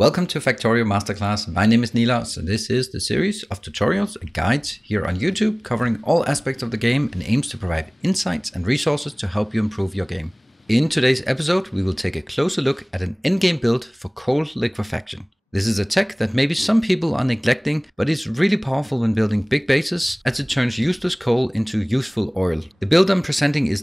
Welcome to Factorio Masterclass. My name is Nilaus and this is the series of tutorials and guides here on YouTube covering all aspects of the game and aims to provide insights and resources to help you improve your game. In today's episode, we will take a closer look at an endgame build for coal liquefaction. This is a tech that maybe some people are neglecting, but it's really powerful when building big bases as it turns useless coal into useful oil. The build I'm presenting is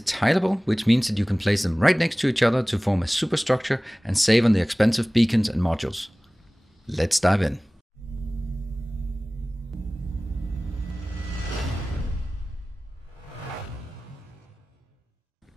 tileable, which means that you can place them right next to each other to form a superstructure and save on the expensive beacons and modules. Let's dive in.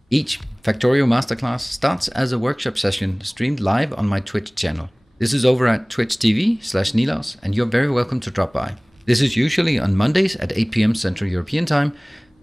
Each Factorio Masterclass starts as a workshop session streamed live on my Twitch channel. This is over at Twitch TV slash Nilaus, and you're very welcome to drop by. This is usually on Mondays at 8 pm Central European Time.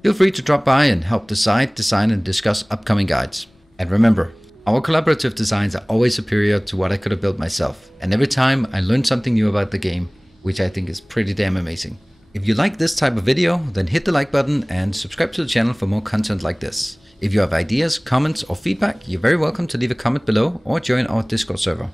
Feel free to drop by and help decide, design, and discuss upcoming guides. And remember, our collaborative designs are always superior to what I could have built myself, and every time I learn something new about the game, which I think is pretty damn amazing. If you like this type of video, then hit the like button and subscribe to the channel for more content like this. If you have ideas, comments, or feedback, you're very welcome to leave a comment below or join our Discord server.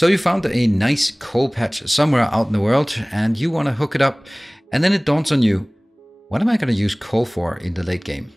So you found a nice coal patch somewhere out in the world and you want to hook it up and then it dawns on you, what am I going to use coal for in the late game?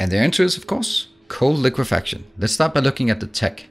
And the answer is, of course, coal liquefaction. Let's start by looking at the tech.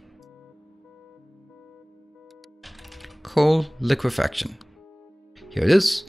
Coal liquefaction. Here it is.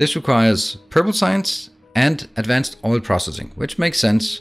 This requires purple science and advanced oil processing, which makes sense.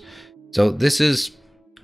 So this is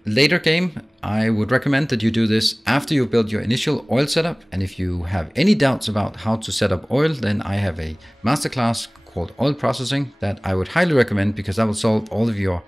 later game, I would recommend that you do this after you've built your initial oil setup. And if you have any doubts about how to set up oil, then I have a masterclass called oil processing that I would highly recommend because that will solve all of your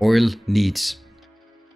oil needs.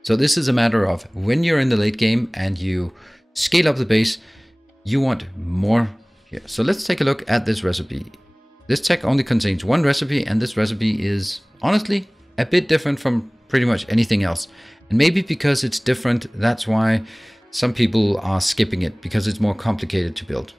So this is a matter of when you're in the late game and you scale up the base, you want more here. So let's take a look at this recipe. This tech only contains one recipe and this recipe is honestly a bit different from pretty much anything else. And maybe because it's different, that's why some people are skipping it because it's more complicated to build.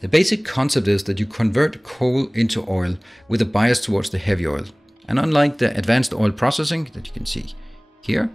The basic concept is that you convert coal into oil with a bias towards the heavy oil. And unlike the advanced oil processing that you can see here,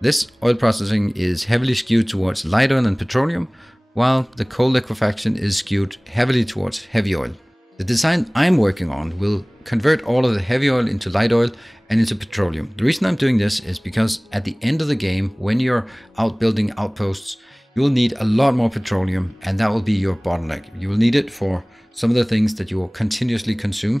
this oil processing is heavily skewed towards light oil and petroleum, while the coal liquefaction is skewed heavily towards heavy oil. The design I'm working on will convert all of the heavy oil into light oil and into petroleum. The reason I'm doing this is because at the end of the game, when you're out building outposts, you will need a lot more petroleum and that will be your bottleneck. You will need it for some of the things that you will continuously consume,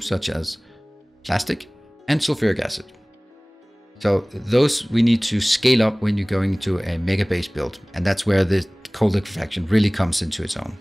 such as plastic and sulfuric acid. So those we need to scale up when you're going to a mega base build. And that's where the coal liquefaction really comes into its own.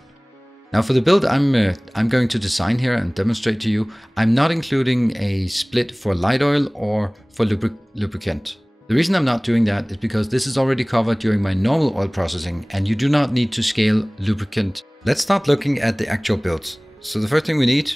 Now for the build I'm, uh, I'm going to design here and demonstrate to you, I'm not including a split for light oil or for lubric lubricant. The reason I'm not doing that is because this is already covered during my normal oil processing and you do not need to scale lubricant. Let's start looking at the actual builds. So the first thing we need,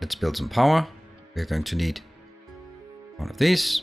let's build some power. We're going to need one of these.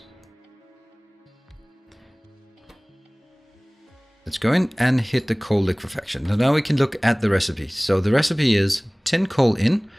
Let's go in and hit the coal liquefaction. Now, we can look at the recipe. So the recipe is 10 coal in,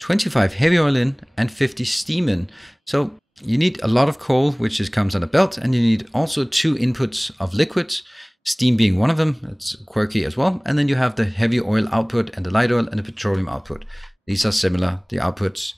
25 heavy oil in, and 50 steam in. So you need a lot of coal, which is, comes on a belt, and you need also two inputs of liquids, steam being one of them. It's quirky as well. And then you have the heavy oil output and the light oil and the petroleum output. These are similar. The outputs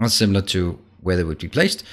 are similar to where they would be placed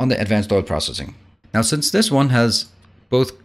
on the advanced oil processing. Now, since this one has both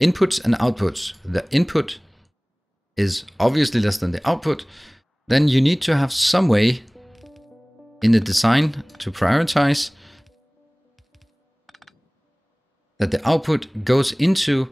inputs and outputs. The input is obviously less than the output. Then you need to have some way in the design to prioritize that the output goes into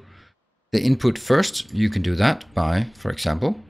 the input first. You can do that by, for example,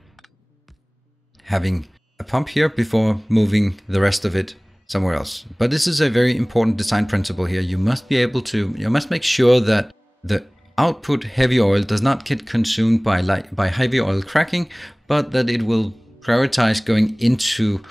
having a pump here before moving the rest of it somewhere else. But this is a very important design principle here. You must be able to, you must make sure that the output heavy oil does not get consumed by, light, by heavy oil cracking, but that it will prioritize going into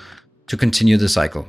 to continue the cycle.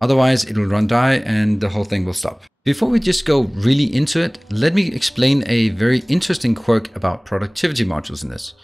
Otherwise, it will run dry and the whole thing will stop. Before we just go really into it, let me explain a very interesting quirk about productivity modules in this.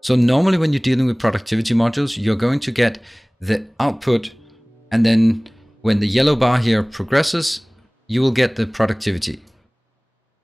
So normally when you're dealing with productivity modules, you're going to get the output and then when the yellow bar here progresses, you will get the productivity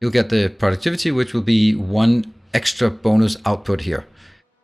you'll get the productivity, which will be one extra bonus output here.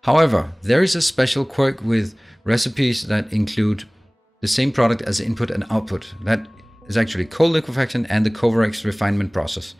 However, there is a special quirk with recipes that include the same product as input and output. That is actually coal liquefaction and the Kovarex refinement process.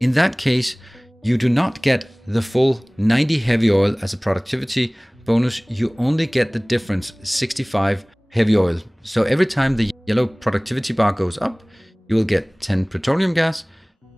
In that case, you do not get the full 90 heavy oil as a productivity bonus. You only get the difference 65 heavy oil. So every time the yellow productivity bar goes up, you will get 10 petroleum gas,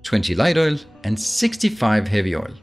20 light oil, and 65 heavy oil.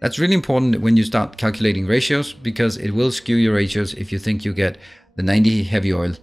That's really important when you start calculating ratios because it will skew your ratios if you think you get the 90 heavy oil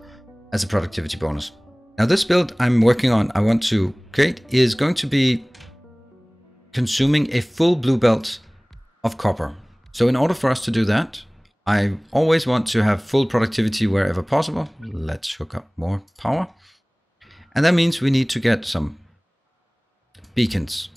as a productivity bonus. Now this build I'm working on, I want to create, is going to be consuming a full blue belt of copper. So in order for us to do that, I always want to have full productivity wherever possible. Let's hook up more power. And that means we need to get some beacons.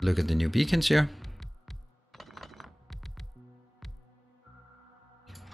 Look at the new beacons here.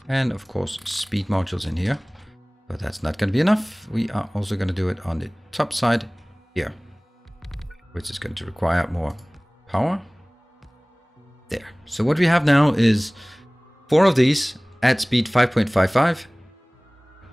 And of course, speed modules in here. But that's not going to be enough. We are also going to do it on the top side here, which is going to require more power. There. So what we have now is Four of these at speed 5.55.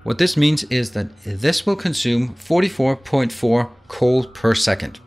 What this means is that this will consume 44.4 coal per second.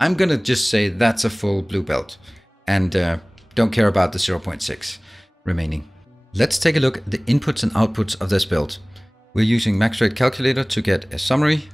I'm going to just say that's a full blue belt and uh, don't care about the 0.6 remaining. Let's take a look at the inputs and outputs of this build. We're using max rate calculator to get a summary.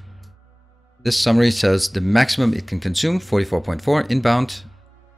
This summary says the maximum it can consume 44.4 inbound.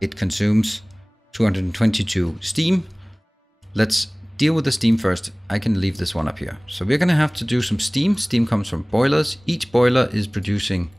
It consumes 222 steam Let's deal with the steam first. I can leave this one up here. So we're going to have to do some steam. Steam comes from boilers. Each boiler is producing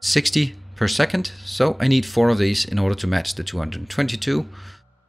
60 per second. So I need four of these in order to match the 222.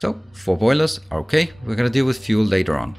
So four boilers are okay. We're going to deal with fuel later on.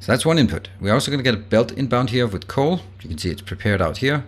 So that's one input. We're also going to get a belt inbound here with coal. You can see it's prepared out here.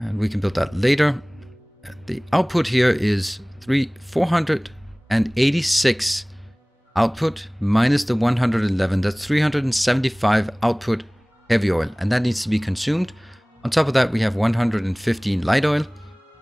And we can build that later. The output here is three, 400 and 86 output minus the 111. That's 375 output heavy oil, and that needs to be consumed. On top of that, we have 115 light oil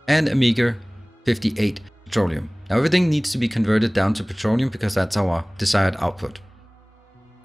and a meager 58 petroleum. Now everything needs to be converted down to petroleum because that's our desired output.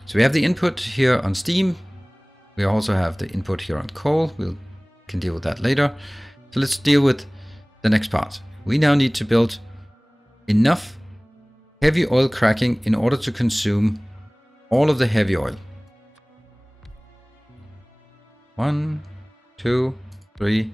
So we have the input here on steam. We also have the input here on coal. We'll can deal with that later. So let's deal with the next part. We now need to build enough heavy oil cracking in order to consume all of the heavy oil. One, two, three,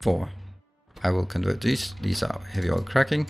four. I will convert these. These are heavy oil cracking.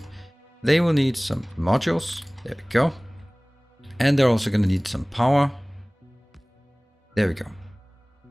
They will need some modules. There we go. And they're also going to need some power. There we go.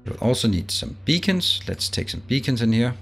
You'll also need some beacons. Let's take some beacons in here.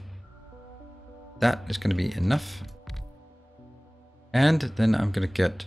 That is going to be enough. And then I'm going to get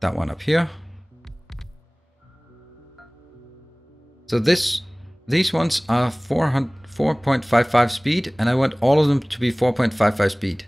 that one up here. So this, these ones are 4.55 speed and I want all of them to be 4.55 speed.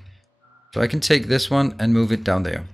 So I can take this one and move it down there.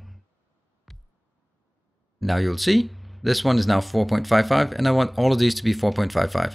Now you'll see this one is now 4.55 and I want all of these to be 4.55.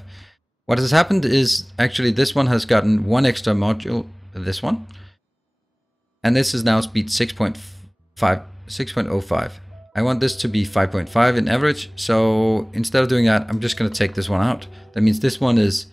What has happened is actually this one has gotten one extra module, this one, and this is now speed 6.5, 6.05. I want this to be 5.5 in average. So instead of doing that, I'm just going to take this one out. That means this one is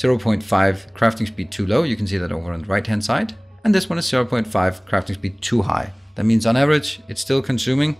0.5 crafting speed too low. You can see that over on the right hand side. And this one is 0.5 crafting speed too high. That means on average, it's still consuming.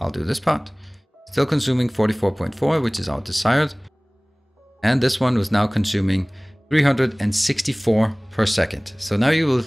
I'll do this part. Still consuming 44.4, which is our desired. And this one was now consuming 364 per second. So now you will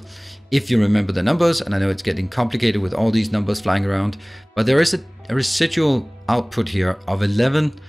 if you remember the numbers, and I know it's getting complicated with all these numbers flying around, but there is a, a residual output here of 11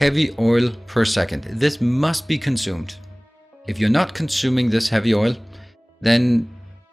heavy oil per second. This must be consumed. If you're not consuming this heavy oil, then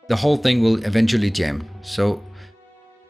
the whole thing will eventually jam. So,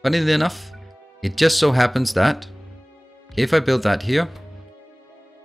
funnily enough, it just so happens that if I build that here,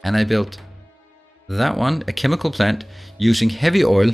and I built that one, a chemical plant using heavy oil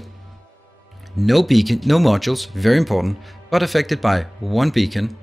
no beacon, no modules, very important, but affected by one beacon,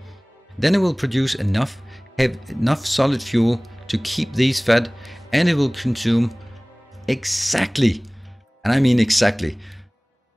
then it will produce enough, have enough solid fuel to keep these fed and it will consume exactly, and I mean exactly,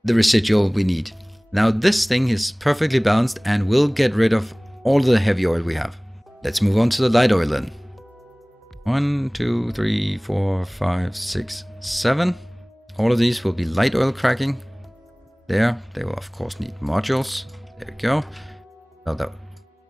the residual we need. Now this thing is perfectly balanced and will get rid of all the heavy oil we have. Let's move on to the light oil then. One, two, three, four, five, six, seven. All of these will be light oil cracking. There, they will of course need modules. There we go.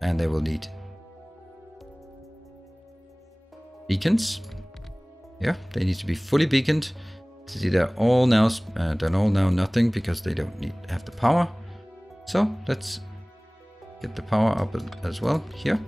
And they will need beacons. Yeah, they need to be fully beaconed. See, they're all now uh, they're all now nothing because they don't need have the power. So let's get the power up as well here.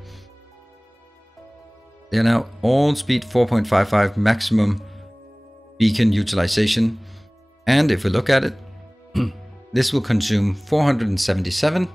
They are now all speed 4.55 maximum beacon utilization. And if we look at it, this will consume 477.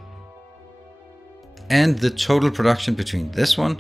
And the total production between this one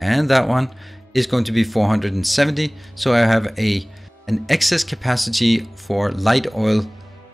and that one is going to be 470. So I have a an excess capacity for light oil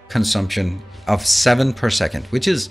consumption of 7 per second, which is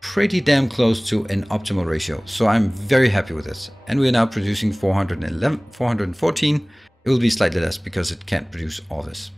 pretty damn close to an optimal ratio. So I'm very happy with this. And we're now producing 411, 414. It will be slightly less because it can't produce all this.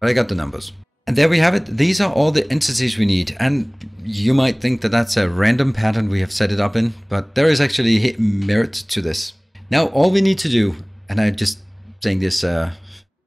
But I got the numbers. And there we have it. These are all the entities we need. And you might think that that's a random pattern we have set it up in, but there is actually merit to this. Now, all we need to do, and I'm just saying this uh,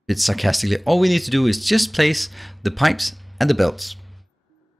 bit sarcastically, all we need to do is just place the pipes and the belts.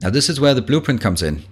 Now, this is where the blueprint comes in.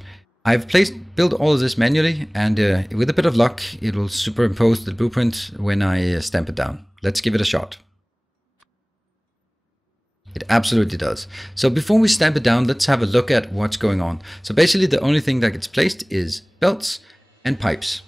I've placed built all of this manually, and uh, with a bit of luck, it will superimpose the blueprint when I uh, stamp it down. Let's give it a shot. It absolutely does. So before we stamp it down, let's have a look at what's going on. So basically the only thing that gets placed is belts and pipes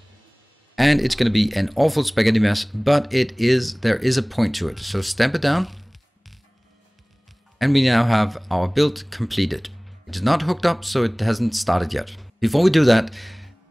and it's going to be an awful spaghetti mess, but it is there is a point to it. So stamp it down, and we now have our build completed. It is not hooked up, so it hasn't started yet. Before we do that,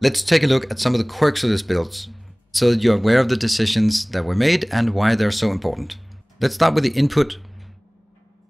let's take a look at some of the quirks of this build, so that you're aware of the decisions that were made and why they're so important. Let's start with the input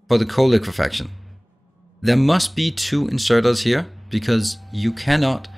for the coal liquefaction. There must be two inserters here, because you cannot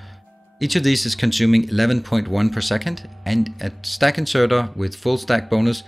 each of these is consuming 11.1 per second and a stack inserter with full stack bonus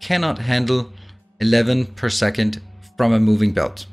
cannot handle 11 per second from a moving belt.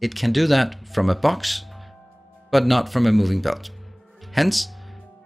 It can do that from a box, but not from a moving belt. Hence,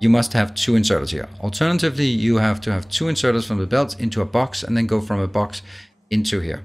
you must have two inserters here. Alternatively, you have to have two inserters from the belt into a box and then go from a box into here.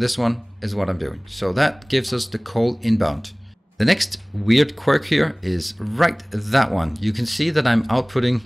This one is what I'm doing. So that gives us the coal inbound. The next weird quirk here is right that one. You can see that I'm outputting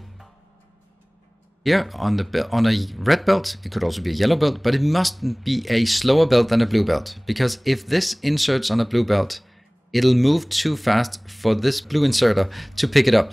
here on the on a red belt. It could also be a yellow belt, but it must be a slower belt than a blue belt because if this inserts on a blue belt, it'll move too fast for this blue inserter to pick it up.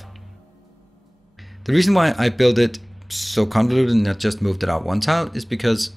The reason why I built it so convoluted and not just moved it out one tile is because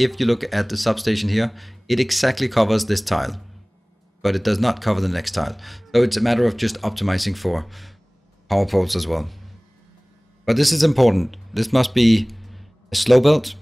if you look at the substation here, it exactly covers this tile but it does not cover the next tile. So it's a matter of just optimizing for power poles as well. But this is important. This must be a slow belt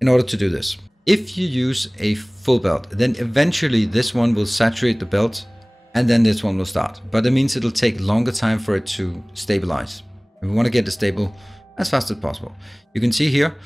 in order to do this. If you use a full belt, then eventually this one will saturate the belt and then this one will start. But it means it'll take longer time for it to stabilize. And we want to get it stable as fast as possible. You can see here,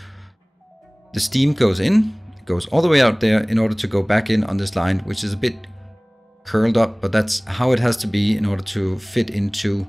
the steam goes in, goes all the way out there in order to go back in on this line, which is a bit curled up, but that's how it has to be in order to fit into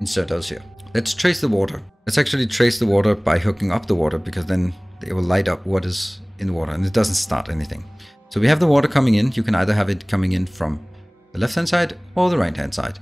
inserters here. Let's trace the water. Let's actually trace the water by hooking up the water because then it will light up what is in the water and it doesn't start anything. So we have the water coming in. You can either have it coming in from the left hand side or the right hand side.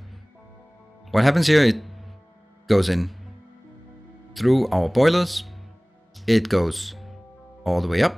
What happens here, it goes in through our boilers. It goes all the way up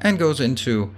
and goes into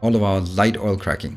all of our light oil cracking.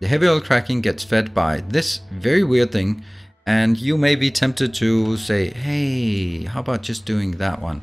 The heavy oil cracking gets fed by this very weird thing and you may be tempted to say, hey, how about just doing that one?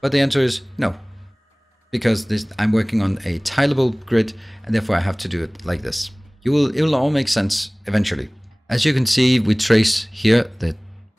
But the answer is no, because this, I'm working on a tileable grid and therefore I have to do it like this. You will, it will all make sense eventually. As you can see, we trace here the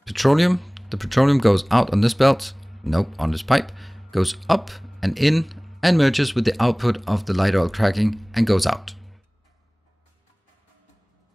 petroleum. The petroleum goes out on this belt, nope, on this pipe, goes up and in and merges with the output of the light oil cracking and goes out.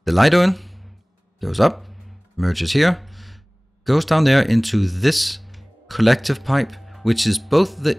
The light oil goes up, merges here, goes down there into this collective pipe, which is both the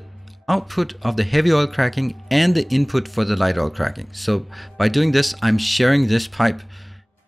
output of the heavy oil cracking and the input for the light oil cracking. So by doing this, I'm sharing this pipe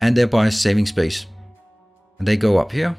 and thereby saving space. And they go up here.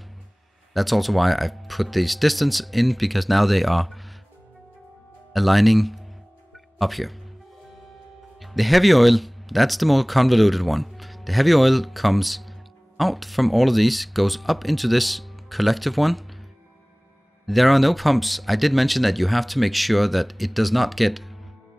That's also why I put these distance in because now they are aligning up here. The heavy oil, that's the more convoluted one. The heavy oil comes out from all of these, goes up into this collective one. There are no pumps. I did mention that you have to make sure that it does not get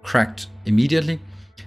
cracked immediately.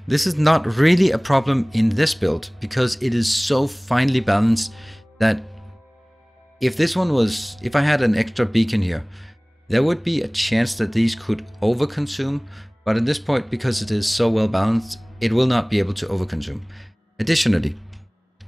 This is not really a problem in this build because it is so finely balanced that if this one was, if I had an extra beacon here, there would be a chance that these could overconsume, but at this point, because it is so well balanced, it will not be able to overconsume. Additionally,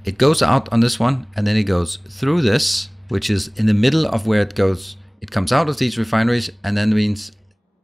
it goes out on this one and then it goes through this, which is in the middle of where it goes. It comes out of these refineries and then means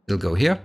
it'll go here,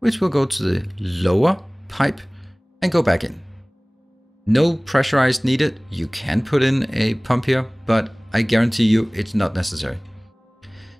which will go to the lower pipe and go back in. No pressurized needed. You can put in a pump here, but I guarantee you it's not necessary.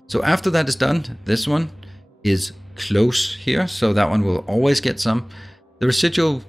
So after that is done, this one is close here. So that one will always get some. The residual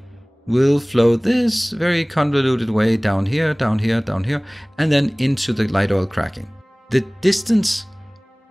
will flow this very convoluted way down here, down here, down here, and then into the light oil cracking. The distance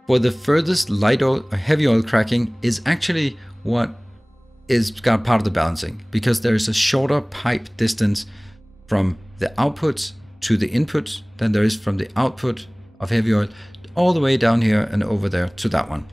for the furthest light oil or heavy oil cracking is actually what is got part of the balancing because there is a shorter pipe distance from the output to the input than there is from the output of heavy oil all the way down here and over there to that one.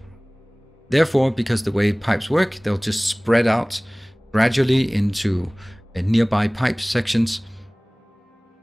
Therefore, because the way pipes work, they'll just spread out gradually into uh, nearby pipe sections.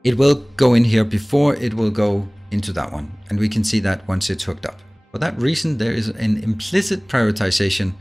It will go in here before it will go into that one. And we can see that once it's hooked up. For that reason, there is an implicit prioritization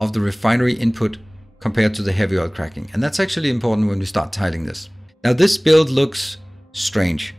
of the refinery input compared to the heavy oil cracking. And that's actually important when we start tiling this. Now this build looks strange.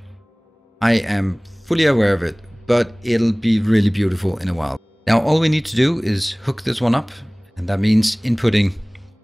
I am fully aware of it, but it'll be really beautiful in a while. Now all we need to do is hook this one up and that means inputting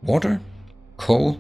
water, coal,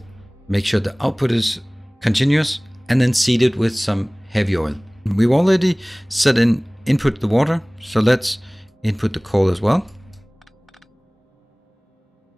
make sure the output is continuous, and then seed it with some heavy oil. We've already set in input the water, so let's input the coal as well.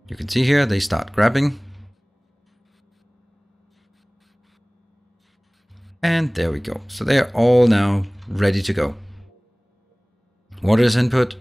You can see here they start grabbing. And there we go. So they are all now ready to go. Water is input,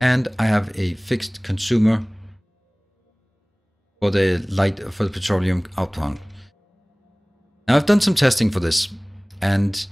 and I have a fixed consumer for the light for the petroleum outbound. Now I've done some testing for this and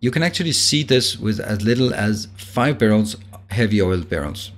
you can actually see this with as little as five barrels heavy oil barrels.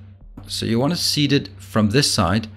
So you want to seed it from this side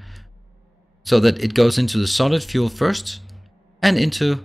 so that it goes into the solid fuel first and into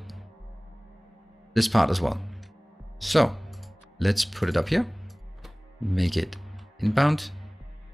this part as well. So let's put it up here, make it inbound,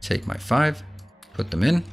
take my five, put them in,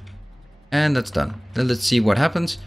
and that's done. Then let's see what happens.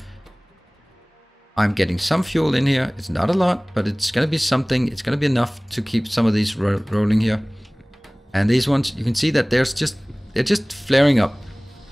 I'm getting some fuel in here. It's not a lot, but it's going to be something. It's going to be enough to keep some of these ro rolling here. And these ones, you can see that there's just, they're just flaring up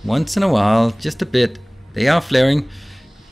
once in a while, just a bit. They are flaring.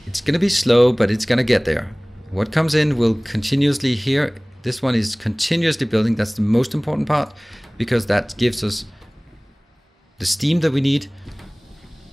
It's going to be slow, but it's going to get there. What comes in will continuously here. This one is continuously building. That's the most important part because that gives us the steam that we need.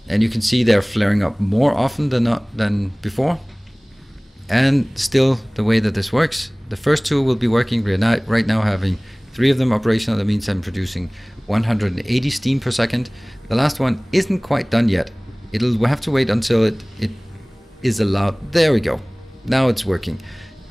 And you can see they're flaring up more often than not than before. And still the way that this works the first two will be working. We're not right now having three of them operational. That means I'm producing 180 steam per second. The last one isn't quite done yet. It'll we'll have to wait until it it is allowed. There we go. Now it's working.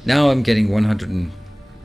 Now I'm getting 100 and,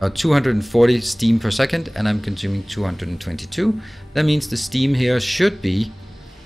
uh, 240 steam per second and I'm consuming 222 that means the steam here should be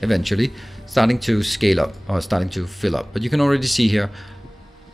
eventually starting to scale up or starting to fill up. But you can already see here,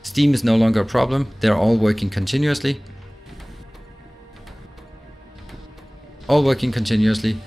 Steam is no longer a problem. They're all working continuously. All working continuously.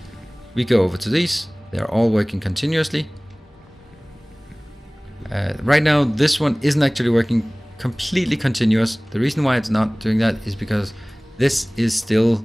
We go over to these. They're all working continuously. Uh, right now, this one isn't actually working completely continuous. The reason why it's not doing that is because this is still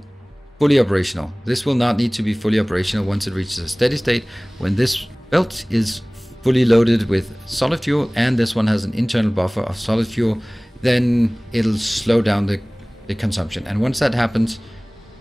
fully operational. This will not need to be fully operational once it reaches a steady state. When this belt is fully loaded with solid fuel and this one has an internal buffer of solid fuel, then it'll slow down the, the consumption. And once that happens,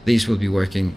these will be working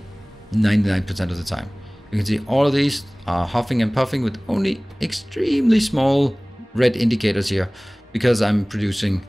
99% of the time. You can see all of these are huffing and puffing with only extremely small red indicators here because I'm producing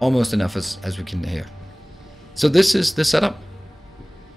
almost enough as, as we can hear. So this is the setup.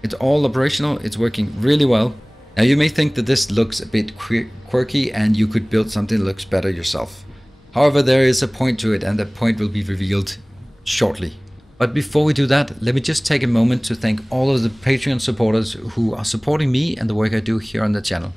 It's all operational. It's working really well. Now you may think that this looks a bit quirky and you could build something that looks better yourself. However, there is a point to it and that point will be revealed shortly. But before we do that, let me just take a moment to thank all of the Patreon supporters who are supporting me and the work I do here on the channel.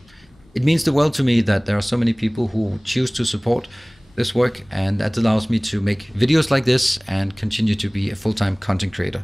It means the world to me that there are so many people who choose to support this work and that allows me to make videos like this and continue to be a full-time content creator.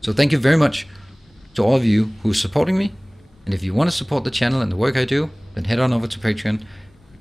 So thank you very much to all of you who are supporting me. And if you want to support the channel and the work I do, then head on over to Patreon.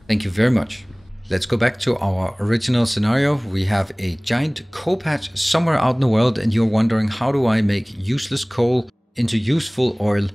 Thank you very much. Let's go back to our original scenario. We have a giant coal patch somewhere out in the world and you're wondering how do I make useless coal into useful oil?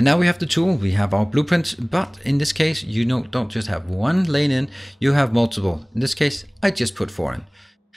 And now we have the tool, we have our blueprint, but in this case, you know, don't just have one lane in, you have multiple. In this case, I just put four in.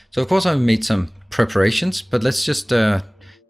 So of course I've made some preparations, but let's just uh,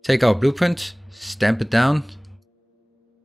take our blueprint, stamp it down,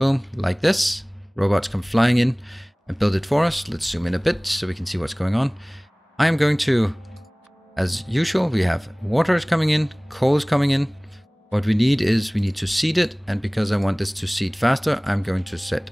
boom, like this. Robots come flying in and build it for us. Let's zoom in a bit so we can see what's going on. I am going to, as usual, we have water is coming in, coal is coming in, what we need is we need to seed it. And because I want this to seed faster, I'm going to set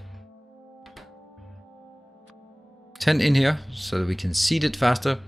10 in here so that we can seed it faster.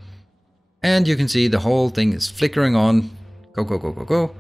And you can see the whole thing is flickering on. Go, go, go, go, go.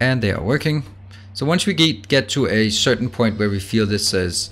And they are working. So once we get, get to a certain point where we feel this is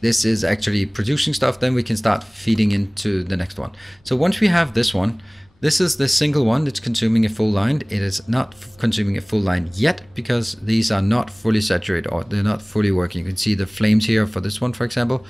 this is actually producing stuff, then we can start feeding into the next one. So once we have this one, this is the single one that's consuming a full line. It is not consuming a full line yet because these are not fully saturated or they're not fully working. You can see the flames here for this one, for example,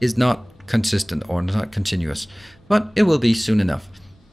is not consistent or not continuous, but it will be soon enough.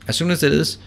As soon as it is,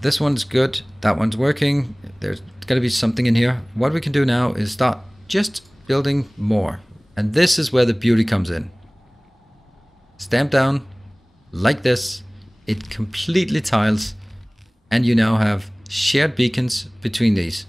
this one's good, that one's working, there's got to be something in here. What we can do now is start just building more. And this is where the beauty comes in. Stamp down like this it completely tiles and you now have shared beacons between these.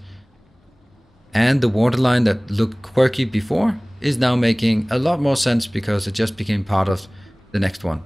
And the waterline that looked quirky before is now making a lot more sense because it just became part of the next one.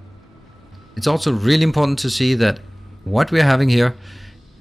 It's also really important to see that what we're having here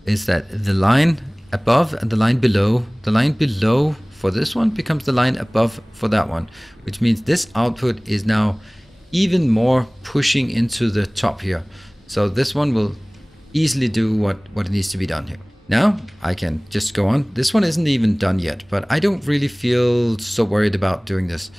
is that the line above and the line below, the line below for this one becomes the line above for that one, which means this output is now even more pushing into the top here. So this one will easily do what, what needs to be done here. Now I can just go on. This one isn't even done yet, but I don't really feel so worried about doing this.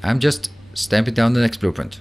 I'm just stamping down the next blueprint.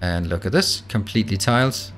And look at this, completely tiles.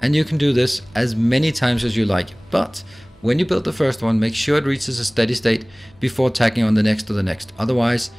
And you can do this as many times as you like. But when you build the first one, make sure it reaches a steady state before tacking on the next or the next. Otherwise,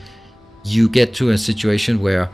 you get to a situation where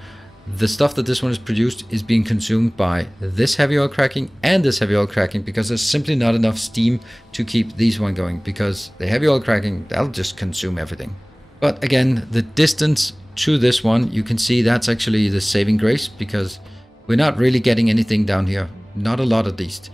the stuff that this one is produced is being consumed by this heavy oil cracking and this heavy oil cracking because there's simply not enough steam to keep these one going because the heavy oil cracking, that'll just consume everything. But again, the distance to this one, you can see that's actually the saving grace because we're not really getting anything down here. Not a lot at least.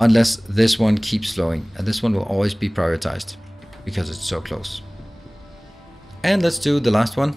Unless this one keeps flowing and this one will always be prioritized because it's so close. And let's do the last one.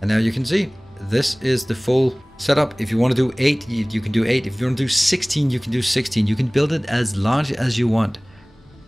And now you can see this is the full setup. If you want to do 8, you, can do 8. If you want to do 16, you can do 16. You can build it as large as you want.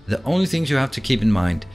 The only things you have to keep in mind,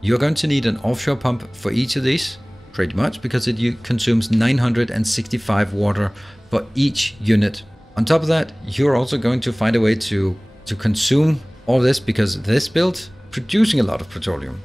you're going to need an offshore pump for each of these, pretty much, because it consumes 965 water for each unit. On top of that, you're also going to find a way to, to consume all this because this build producing a lot of petroleum.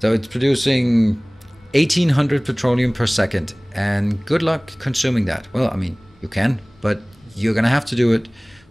So it's producing 1800 petroleum per second and good luck consuming that. Well i mean you can but you're gonna have to do it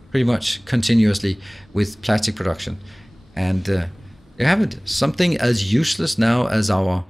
pretty much continuously with plastic production. And uh, you have it. Something as useless now as our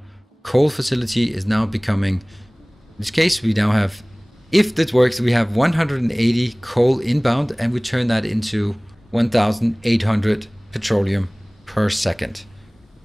coal facility is now becoming in this case we now have if this works we have 180 coal inbound and we turn that into 1800 petroleum per second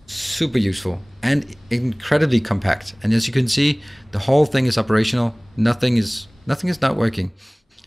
super useful and incredibly compact. And as you can see, the whole thing is operational. Nothing is nothing is not working.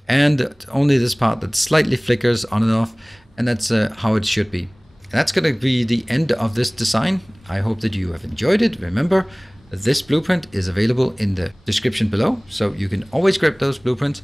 And only this part that slightly flickers on and off. And that's uh, how it should be. that's going to be the end of this design. I hope that you have enjoyed it. Remember, this blueprint is available in the description below, so you can always grab those blueprints.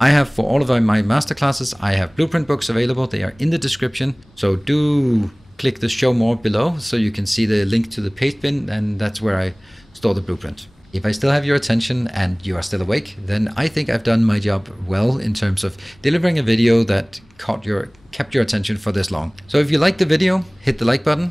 I have for all of my masterclasses, I have blueprint books available. They are in the description. So do click the show more below so you can see the link to the paste bin and that's where I store the blueprint. If I still have your attention and you are still awake, then I think I've done my job well in terms of delivering a video that caught your kept your attention for this long. So if you liked the video, hit the like button.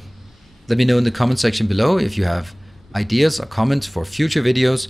Let me know in the comment section below if you have ideas or comments for future videos.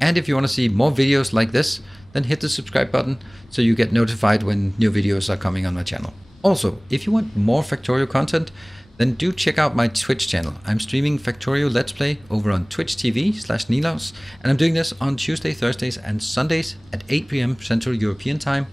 And if you want to see more videos like this, then hit the subscribe button so you get notified when new videos are coming on my channel. Also, if you want more Factorio content, then do check out my Twitch channel. I'm streaming Factorio Let's Play over on Twitch TV slash Nilaus, and I'm doing this on Tuesday, Thursdays, and Sundays at 8 p.m. Central European Time.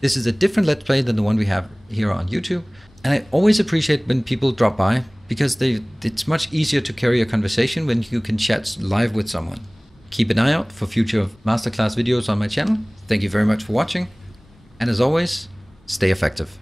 This is a different Let's Play than the one we have here on YouTube, and I always appreciate when people drop by because they, it's much easier to carry a conversation when you can chat live with someone. Keep an eye out for future masterclass videos on my channel. Thank you very much for watching, and as always, stay effective.